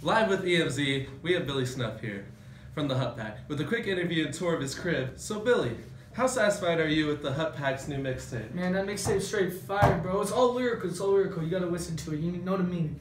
Live with EMZ, we have Billy Snuff here from the Hut Pack with a quick interview and tour of his crib. So, Billy, how satisfied are you with the Hut Pack's new mixtape? Man, that mixtape straight fire, bro. It's all lyrical. It's all lyrical. You gotta listen to it. You know the meaning.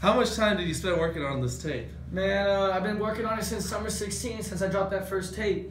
How much time did you spend working on this tape? Man, uh, I've been working on it since summer 16, since I dropped that first tape.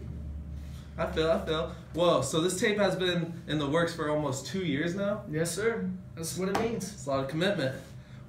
I feel, I feel. Whoa, so this tape has been in the works for almost two years now? Yes, sir. That's what it means. It's a lot of commitment.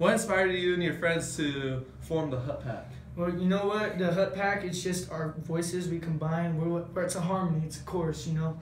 What inspired you and your friends to form the Hut Pack? Well, you know what? The Hut Pack, it's just our voices we combine. We're, we're, it's a harmony. It's a chorus, you know?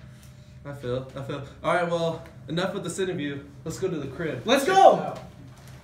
I feel, I feel. All right, well, enough with this interview. Let's go to the crib. Let's Check go!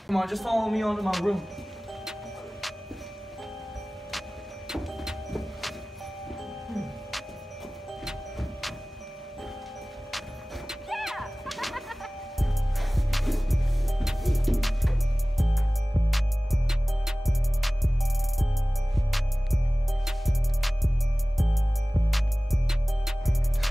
Come on, just follow me onto my room.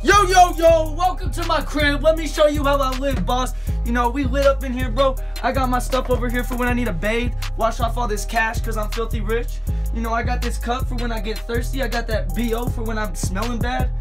Yo, yo, yo, welcome to my crib. Let me show you how I live, boss. You know, we lit up in here, bro. I got my stuff over here for when I need a bathe. Wash off all this cash because I'm filthy rich. You know, I got this cup for when I get thirsty. I got that BO for when I'm smelling bad.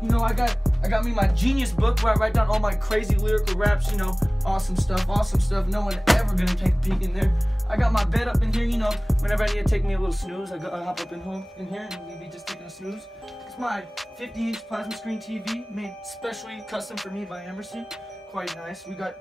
You know, I got I got me my genius book where I write down all my crazy lyrical raps, you know, awesome stuff, awesome stuff. No one ever gonna take a peek in there. I got my bed up in here, you know, whenever I need to take me a little snooze, I, go, I hop up in home in here and we be just taking a snooze. It's my 50 inch plasma screen TV made specially custom for me by Emerson. Quite nice. We got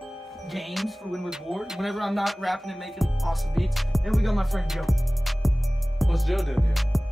games for when we're bored, whenever I'm not rapping and making awesome beats. And we got my friend Joe. What's Joe doing here?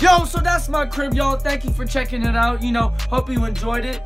Yo, so that's my crib, y'all. Thank you for checking it out. You know, hope you enjoyed it.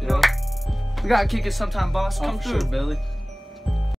You know, we gotta kick it sometime, boss. Come Oh, through. sure, Billy.